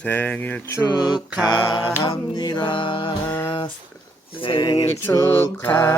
생일 축하합니다. 생일 축하합니다.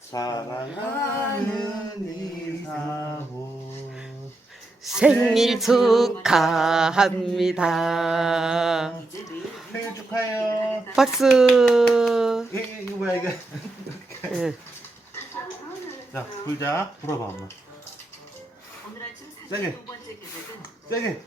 사랑하는 이사호. 생일 축하합니다. 생일 축하해요. 박수. 이게 이거 뭐야? 예. 자 불자 불어봐 엄마. 세게. 세게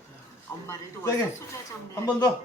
엄마를. 도와서 소자 정리. 한 번 더.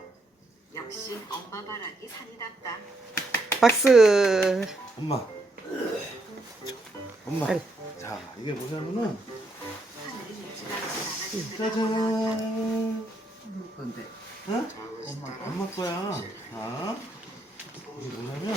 역시 엄마 바라기 산이 닿다. 박수. 엄마. 엄마. 아니. 자 이게 뭐냐면은 하늘이 짜잔. 건데 어? 엄마 엄마 거야. 자 이게 뭐냐면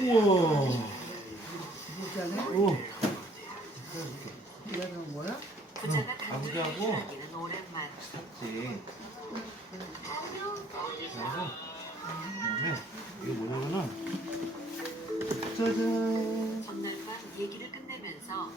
우와. 모자네? 우와. 이거는 뭐야? 부자가 단둘이 아버지하고 일하기는 오랜만. 그래서 그다음에 이게 뭐냐면은 짜잔. 전날 밤 얘기를 끝내면서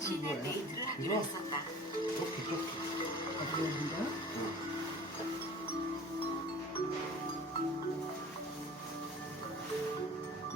시내 데이트를 하기로 이거? 했었다. 아, 그런가?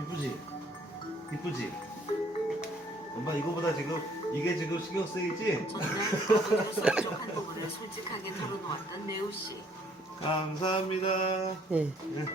이쁘지? 이쁘지? 엄마 이거보다 지금 이게 지금 신경 쓰이지? 전날 아버지로서 부족한 부분을 솔직하게 털어놓았던 네우 씨. 감사합니다. 예.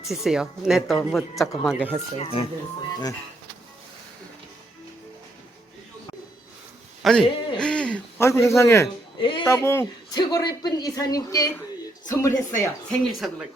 주세요. 네, 또 뭐 조그맣게 했어요. 아니, 아이고 세상에, 예. 따봉. 최고로 예쁜 이사님께 선물했어요. 생일 선물.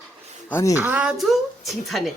아니, 아주 칭찬해.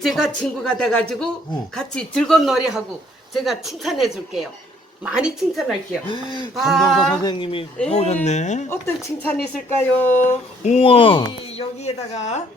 제가 친구가 돼가지고 어. 같이 즐거운 놀이하고 제가 칭찬해 줄게요. 많이 칭찬할게요. 감정사 선생님이 예. 해오셨네. 어떤 칭찬이 있을까요? 우와, 우리 여기에다가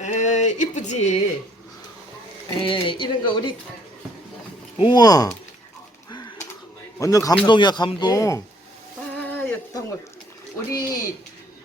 에, 이쁘지. 에, 이런 거 우리 우와. 완전 감동이야, 감동. 아, 정말 우리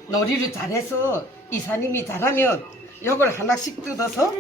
놀이를 잘해서 이사님이 잘하면 이걸 하나씩 뜯어서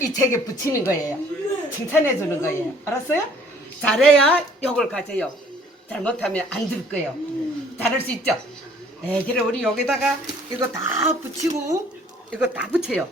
이 책에 붙이는 거예요. 칭찬해 주는 거예요. 알았어요? 잘해야 이걸 가져요. 잘못하면 안 들 거예요. 잘할 수 있죠? 네, 그래 우리 여기다가 이거 다 붙이고 이거 다 붙여요.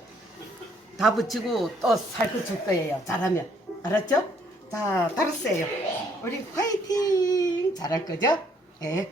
다 붙이고 또 살고 줄 거예요. 잘하면. 알았죠? 자, 달았어요. 우리 화이팅! 잘할 거죠? 예.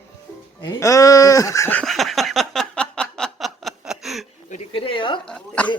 예. 에. 우리 그래요? 예.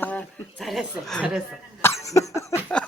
자, 잘했어. 잘했어.